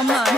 so much.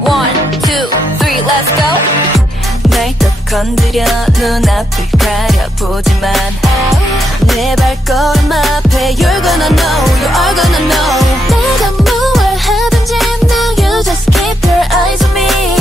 One, two, three, let's go. 건드려 눈앞을 가려보지만 내 발걸음 앞에 You're gonna know, you are gonna know 내가 뭘 하든지 now you just keep your eyes on me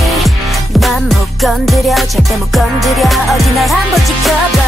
난못 건드려 절대 못 건드려 어디 날 한번 지켜봐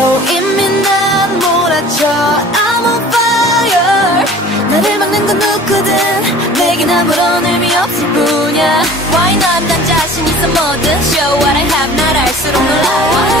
oh, 이미 난 몰아쳐 I'm on fire 나를 막는 건 누구든 내겐 아무런 없을 뿐이야 Why not? 난 자신 있어 뭐든 Show what I have 날 알수록 놀라워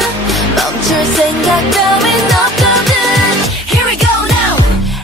멈출 생각 따윈 없거든 Here we go now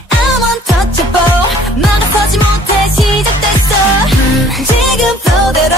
I'm untouchable 막아서지 못해 시작됐어 음, 지금 flow 대로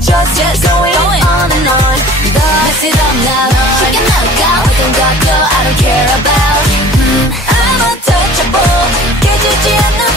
Just just going on and on Mess it up now knock out 어떤 것도 I don't care about 음, I'm untouchable 깨지지 않는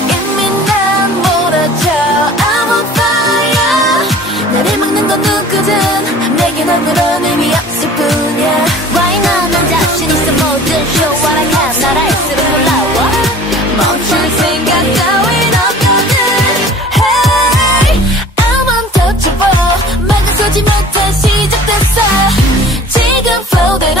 지금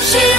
한